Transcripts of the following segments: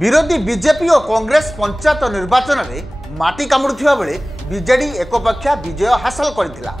ବିରୋଧୀ ବିଜେପି ଓ କଂଗ୍ରେସ ପଞ୍ଚାୟତ ନିର୍ବାଚନରେ ମାଟି କାମୁଡୁଥିବା ବେଳେ ବିଜେଡି ଏକପାଖିଆ ବିଜୟ ହାସଲ କରିଥିଲା।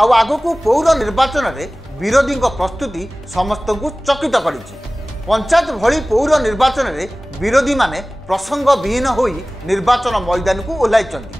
ଆଉ ଆଗକୁ ପୌର ନିର୍ବାଚନରେ ବିରୋଧୀଙ୍କ ପ୍ରସ୍ତୁତି ସମସ୍ତଙ୍କୁ ଚକିତ କରିଛି। ପଞ୍ଚାୟତ ଭଳି ପୌର ନିର୍ବାଚନରେ ବିରୋଧୀମାନେ ପ୍ରସଙ୍ଗବିହୀନ ହୋଇ ନିର୍ବାଚନ ମଇଦାନକୁ ଓହ୍ଲାଇଛନ୍ତି।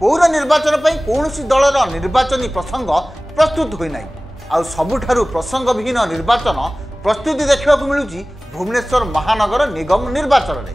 ପୌର ନିର୍ବାଚନ ପାଇଁ କୌଣସି ଦଳର ନିର୍ବାଚନୀ ପ୍ରସଙ୍ଗ ପ୍ରସ୍ତୁତ ହୋଇନାହିଁ। ଆଉ ସବୁଠାରୁ ପ୍ରସଙ୍ଗବିହୀନ ନିର୍ବାଚନ ପ୍ରସ୍ତୁତି ଦେଖିବାକୁ ମିଳୁଛି ଭୁବନେଶ୍ୱର ମହାନଗର ନିଗମ ନିର୍ବାଚନରେ।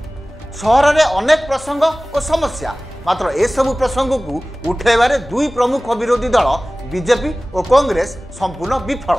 ସହରରେ ଅନେକ ପ୍ରସଙ୍ଗ ଓ ସମସ୍ୟା। ମାତ୍ର ଏସବୁ ପ୍ରସଙ୍ଗକୁ ଉଠାଇବାରେ ଦୁଇ ପ୍ରମୁଖ ବିରୋଧୀ ଦଳ ବିଜେପି ଓ କଂଗ୍ରେସ ସମ୍ପୂର୍ଣ୍ଣ ବିଫଳ।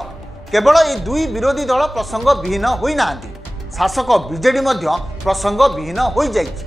କେବଳ ଏହି ଦୁଇ ବିରୋଧୀ ଦଳ ପ୍ରସଙ୍ଗବିହୀନ ହୋଇନାହାନ୍ତି। ଶାସକ ବିଜେଡି ମଧ୍ୟ ପ୍ରସଙ୍ଗବିହୀନ ହୋଇଯାଇଛି।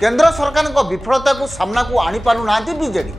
କେନ୍ଦ୍ର ସରକାରଙ୍କ ବିଫଳତାକୁ ସାମ୍ନାକୁ ଆଣିପାରୁନାହାନ୍ତି ବିଜେଡି।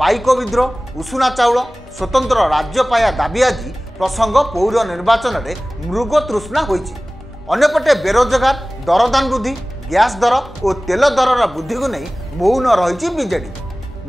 ପାଇକ ବିଦ୍ରୋହ ଉଷୁନା ଚାଉଳ ସ୍ୱତନ୍ତ୍ର ରାଜ୍ୟ ପାଇବା ଦାବି ଆଜି ପ୍ରସଙ୍ଗ ପୌର ନିର୍ବାଚନରେ ମୃଗ ତୃଷ୍ଣା ହୋଇଛି। ଅନ୍ୟପଟେ ବେରୋଜଗାର ଦରଦାମ ବୃଦ୍ଧି ଗ୍ୟାସ୍ ଦର ଓ ତେଲ ଦରର ବୃଦ୍ଧିକୁ ନେଇ ମୌନ ରହିଛି ବିଜେଡି।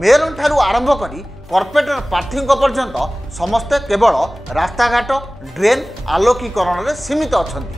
ମେୟରଙ୍କଠାରୁ ଆରମ୍ଭ କରି କର୍ପୋରେଟର ପ୍ରାର୍ଥୀଙ୍କ ପର୍ଯ୍ୟନ୍ତ ସମସ୍ତେ କେବଳ ରାସ୍ତାଘାଟ ଡ୍ରେନ୍ ଆଲୋକୀକରଣରେ ସୀମିତ ଅଛନ୍ତି।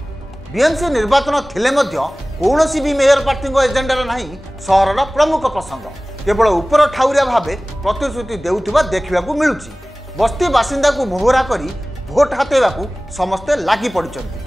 ବିଏମ୍ସି ନିର୍ବାଚନ ଥିଲେ ମଧ୍ୟ କୌଣସି ବି ମେୟର ପ୍ରାର୍ଥୀଙ୍କ ଏଜେଣ୍ଡାରେ ନାହିଁ ସହରର ପ୍ରମୁଖ ପ୍ରସଙ୍ଗ। କେବଳ ଉପର ଠାଉରିଆ ଭାବେ ପ୍ରତିଶ୍ରୁତି ଦେଉଥିବା ଦେଖିବାକୁ ମିଳୁଛି। ବସ୍ତି ବାସିନ୍ଦାକୁ ମୋହରା କରି ଭୋଟ ହାତେଇବାକୁ ସମସ୍ତେ ଲାଗି ପଡ଼ିଛନ୍ତି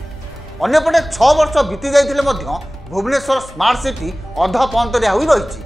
ଅନ୍ୟପଟେ ଛଅ ବର୍ଷ ବିତି ଯାଇଥିଲେ ମଧ୍ୟ ଭୁବନେଶ୍ୱର ସ୍ମାର୍ଟ ସିଟି ଅଧପନ୍ତରିଆ ହୋଇ ରହିଛି।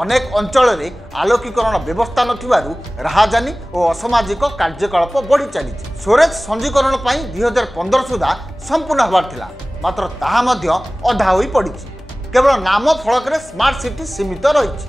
ଅନେକ ଅଞ୍ଚଳରେ ଆଲୋକୀକରଣ ବ୍ୟବସ୍ଥା ନଥିବାରୁ ରାହାଜାନୀ ଓ ଅସାମାଜିକ କାର୍ଯ୍ୟକଳାପ ବଢ଼ି ଚାଲିଛି। ସ୍ୱେରେଜ ସଞ୍ଜୀକରଣ ପାଇଁ ଦୁଇ ହଜାର ପନ୍ଦର ସୁଦ୍ଧା ସମ୍ପୂର୍ଣ୍ଣ ହେବାର ଥିଲା। ମାତ୍ର ତାହା ମଧ୍ୟ ଅଧା ହୋଇ ପଡ଼ିଛି। କେବଳ ନାମ ଫଳକରେ ସ୍ମାର୍ଟ ସିଟି ସୀମିତ ରହିଛି।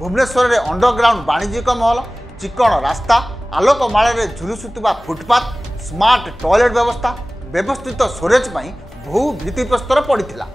ଭୁବନେଶ୍ୱରରେ ଅଣ୍ଡରଗ୍ରାଉଣ୍ଡ ବାଣିଜ୍ୟିକ ମହଲ ଚିକଣ ରାସ୍ତା ଆଲୋକମାଳାରେ ଝୁଲୁସୁଥିବା ଫୁଟପାଥ ସ୍ମାର୍ଟ ଟଏଲେଟ୍ ବ୍ୟବସ୍ଥା ବ୍ୟବସ୍ଥିତ ସ୍ୱେରେଜ ପାଇଁ ବହୁ ଭିତ୍ତିପ୍ରସ୍ତର ପଡ଼ିଥିଲା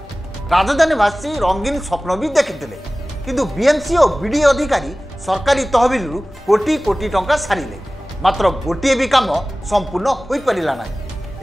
ରାଜଧାନୀବାସୀ ରଙ୍ଗୀନ ସ୍ୱପ୍ନ ବି ଦେଖିଥିଲେ କିନ୍ତୁ ବିଏମ୍ସି ଓ ବିଡି ଅଧିକାରୀ ସରକାରୀ ତହବିଲରୁ କୋଟି କୋଟି ଟଙ୍କା ସାରିଲେ ମାତ୍ର ଗୋଟିଏ ବି କାମ ସମ୍ପୂର୍ଣ୍ଣ ହୋଇପାରିଲା ନାହିଁ।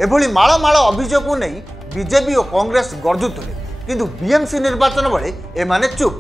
ଏଭଳି ମାଳ ମାଳ ଅଭିଯୋଗକୁ ନେଇ ବିଜେପି ଓ କଂଗ୍ରେସ ଗର୍ଜୁଥିଲେ। କିନ୍ତୁ ବିଏମ୍ସି ନିର୍ବାଚନ ବେଳେ ଏମାନେ ଚୁପ୍।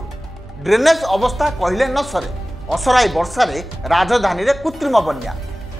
ଡ୍ରେନେଜ୍ ଅବସ୍ଥା କହିଲେ ନ ସରେ। ଅସରାଇ ବର୍ଷାରେ ରାଜଧାନୀରେ କୃତ୍ରିମ ବନ୍ୟା।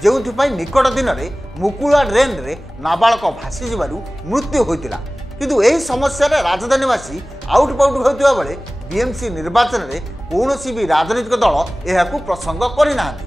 ଯେଉଁଥିପାଇଁ ନିକଟ ଦିନରେ ମୁକୁଳା ଡ୍ରେନ୍ରେ ନାବାଳକ ଭାସିଯିବାରୁ ମୃତ୍ୟୁ ହୋଇଥିଲା। କିନ୍ତୁ ଏହି ସମସ୍ୟାରେ ରାଜଧାନୀବାସୀ ଆଉଟ୍ ପାଉଟ୍ ହେଉଥିବା ବେଳେ ବିଏମ୍ସି ନିର୍ବାଚନରେ କୌଣସି ବି ରାଜନୈତିକ ଦଳ ଏହାକୁ ପ୍ରସଙ୍ଗ କରିନାହାନ୍ତି।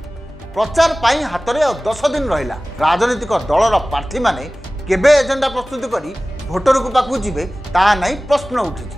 ପ୍ରଚାର ପାଇଁ ହାତରେ ଆଉ ଦଶ ଦିନ ରହିଲା। ରାଜନୈତିକ ଦଳର ପ୍ରାର୍ଥୀମାନେ କେବେ ଏଜେଣ୍ଡା ପ୍ରସ୍ତୁତ କରି ଭୋଟରଙ୍କ ପାଖକୁ ଯିବେ ତାହା ନେଇ ପ୍ରଶ୍ନ ଉଠିଛି।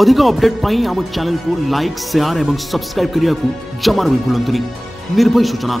ଅଧିକ ଅପଡେଟ୍ ପାଇଁ ଆମ ଚ୍ୟାନେଲକୁ ଲାଇକ୍ ସେୟାର ଏବଂ ସବସ୍କ୍ରାଇବ୍ କରିବାକୁ ଜମାରୁ ବି ଭୁଲନ୍ତୁନି। ନିର୍ଭୟ ସୂଚନା।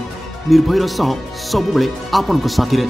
ନିର୍ଭୟର ସହ ସବୁବେଳେ ଆପଣଙ୍କ ସାଥିରେ।